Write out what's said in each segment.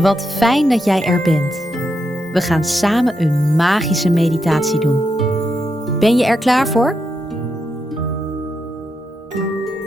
Wat fijn dat jij er bent. We gaan samen een magische meditatie doen. Ben je er klaar voor?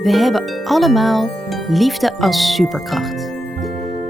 We hebben allemaal liefde als superkracht.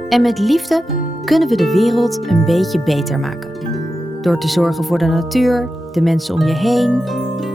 En met liefde kunnen we de wereld een beetje beter maken. Door te zorgen voor de natuur, de mensen om je heen,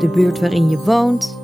de buurt waarin je woont,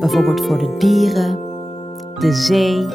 bijvoorbeeld voor de dieren, de zee,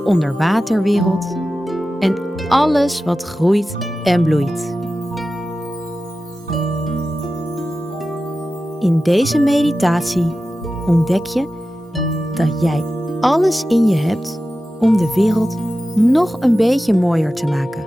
de onderwaterwereld en alles wat groeit en bloeit. In deze meditatie ontdek je dat jij alles in je hebt om de wereld nog een beetje mooier te maken.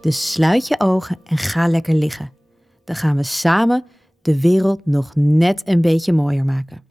Dus sluit je ogen en ga lekker liggen. Dan gaan we samen de wereld nog net een beetje mooier maken.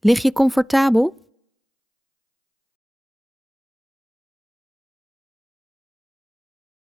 Lig je comfortabel?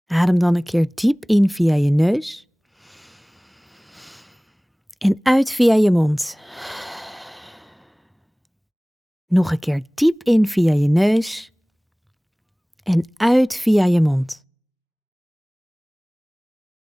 Adem dan een keer diep in via je neus en uit via je mond. Nog een keer diep in via je neus en uit via je mond.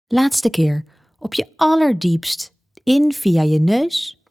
Laatste keer op je allerdiepst in via je neus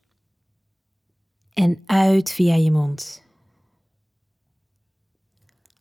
en uit via je mond.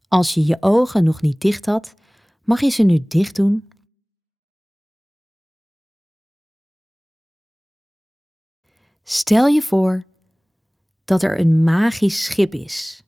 Als je je ogen nog niet dicht had, mag je ze nu dicht doen. Stel je voor dat er een magisch schip is.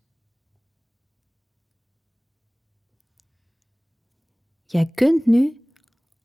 Jij kunt nu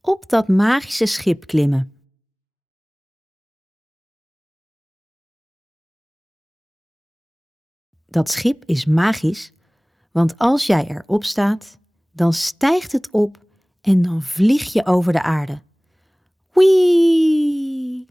op dat magische schip klimmen. Dat schip is magisch, want als jij erop staat, dan stijgt het op en dan vlieg je over de aarde. Wee!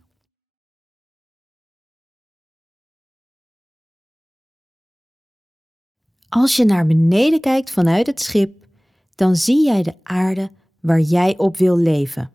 Als je naar beneden kijkt vanuit het schip, dan zie jij de aarde waar jij op wil leven.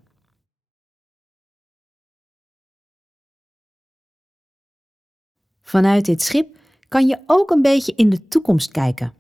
Vanuit dit schip kan je ook een beetje in de toekomst kijken.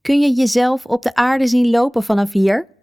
Kun je jezelf op de aarde zien lopen vanaf hier?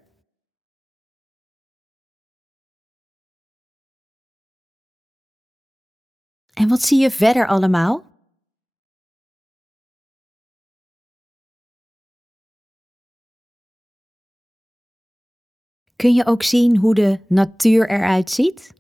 En wat zie je verder allemaal? Kun je ook zien hoe de natuur eruit ziet?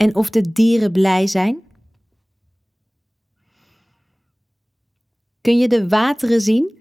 En of de dieren blij zijn? Kun je de wateren zien?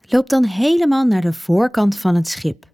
Loop dan helemaal naar de voorkant van het schip.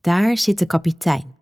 Daar zit de kapitein.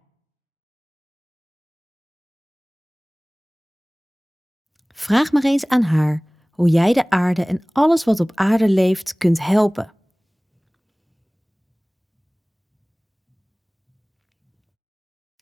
Vraag maar eens aan haar hoe jij de aarde en alles wat op aarde leeft kunt helpen.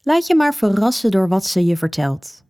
Laat je maar verrassen door wat ze je vertelt.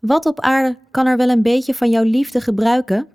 Wat op aarde kan er wel een beetje van jouw liefde gebruiken?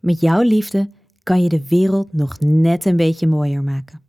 Met jouw liefde kan je de wereld nog net een beetje mooier maken.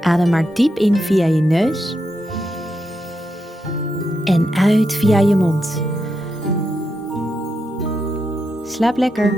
Adem maar diep in via je neus en uit via je mond. Slaap lekker.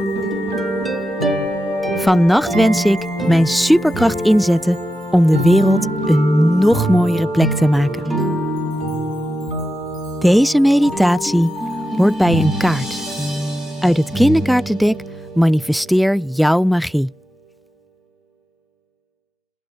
Vannacht wens ik mijn superkracht inzetten om de wereld een nog mooiere plek te maken. Deze meditatie hoort bij een kaart. Uit het kinderkaartendek manifesteer jouw magie.